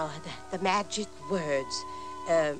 The, the magic words. Uh,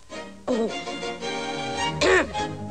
oh.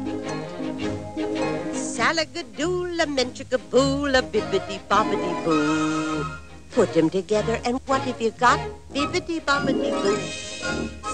Salagadoola, menchikaboola, bibbidi bobbidi boo. Put them together, and what have you got? Bibbidi bobbidi boo.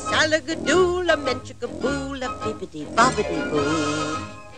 Salagadoola, menchikaboola, bibbidi bobbidi boo.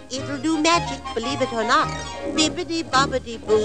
It'll do magic, believe it or not. Bibbidi bobbidi boo.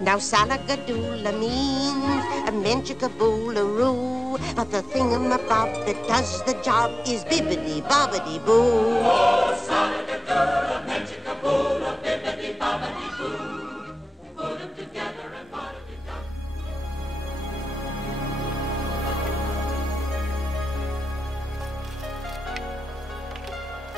Now salagadoola means a menchikaboolaroo. But the thingamabob that does the job is bibbidi bobbidi boo.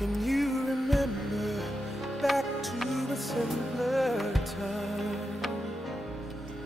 Can you remember back to a simpler time?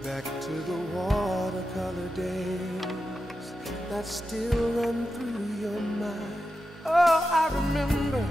Back to the watercolor days that still run through your mind. Oh, I remember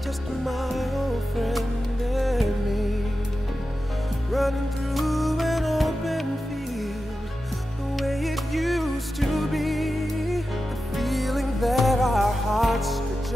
just my old friend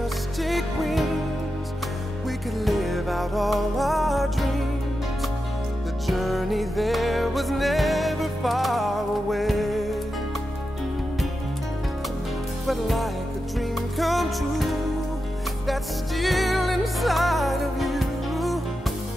majestic wings, we could live out all our dreams. The journey there was never far away. But like a dream come true, that's still inside of you.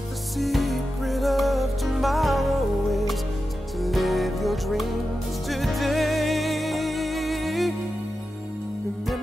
The secret of tomorrow is to live your dreams today. Remember